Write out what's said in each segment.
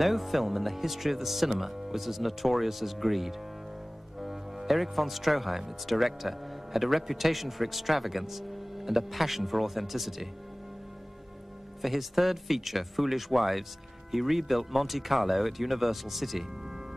No film in the history of the cinema was as notorious as Greed. Erich von Stroheim, its director, had a reputation for extravagance and a passion for authenticity. For his third feature, Foolish Wives, he rebuilt Monte Carlo at Universal City,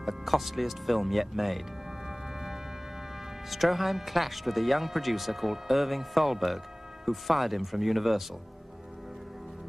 the costliest film yet made. Stroheim clashed with a young producer called Irving Thalberg, who fired him from Universal.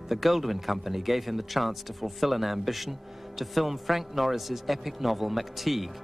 The Goldwyn Company gave him the chance to fulfill an ambition to film Frank Norris's epic novel McTeague.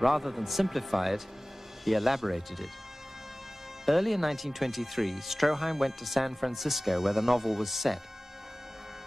Rather than simplify it, he elaborated it. Early in 1923, Stroheim went to San Francisco where the novel was set.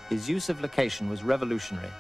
His use of location was revolutionary.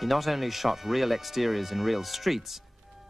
He not only shot real exteriors in real streets,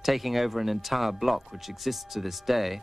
taking over an entire block which exists to this day,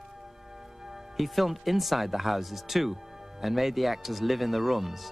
he filmed inside the houses too, and made the actors live in the rooms.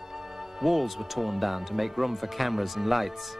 Walls were torn down to make room for cameras and lights.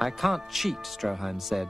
I can't cheat, Stroheim said.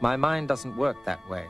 My mind doesn't work that way.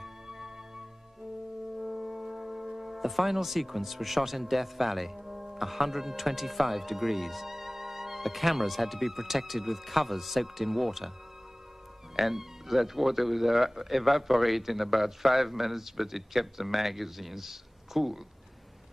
The final sequence was shot in Death Valley, 125 degrees. The cameras had to be protected with covers soaked in water. And that water would uh, evaporate in about five minutes, but it kept the magazines cool.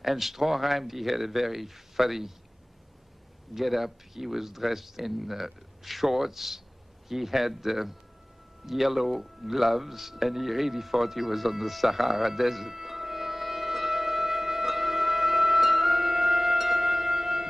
And Stroheim, he had a very funny get up. He was dressed in uh, shorts. He had uh, yellow gloves, and he really thought he was on the Sahara Desert.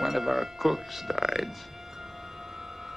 One of our cooks died,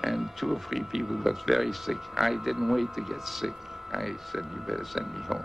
and two or three people got very sick. I didn't wait to get sick. I said, you better send me home.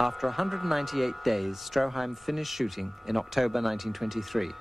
After 198 days, Stroheim finished shooting in October 1923.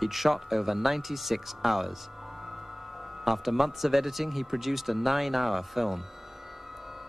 He'd shot over 96 hours. After months of editing, he produced a nine-hour film.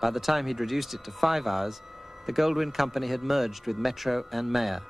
By the time he'd reduced it to five hours, the Goldwyn Company had merged with Metro and Mayer.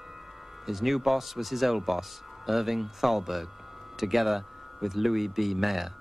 His new boss was his old boss, Irving Thalberg, together with Louis B. Mayer.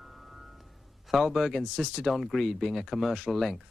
Thalberg insisted on Greed being a commercial length.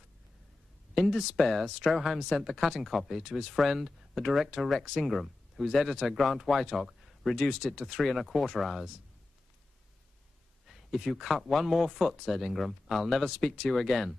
In despair, Stroheim sent the cutting copy to his friend, the director Rex Ingram, whose editor, Grant Whytock, reduced it to three and a quarter hours. If you cut one more foot, said Ingram, I'll never speak to you again.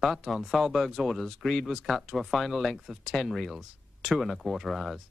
But on Thalberg's orders, Greed was cut to a final length of ten reels, two and a quarter hours.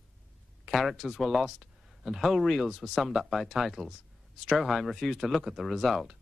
Characters were lost, and whole reels were summed up by titles. Stroheim refused to look at the result.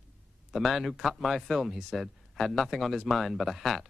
The man who cut my film, he said, had nothing on his mind but a hat.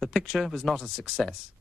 The picture was not a success.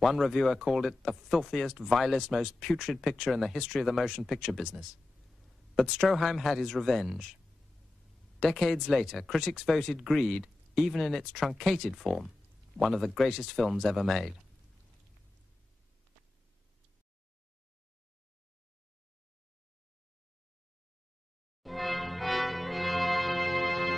One reviewer called it the filthiest, vilest, most putrid picture in the history of the motion picture business. But Stroheim had his revenge. Decades later, critics voted Greed, even in its truncated form, one of the greatest films ever made.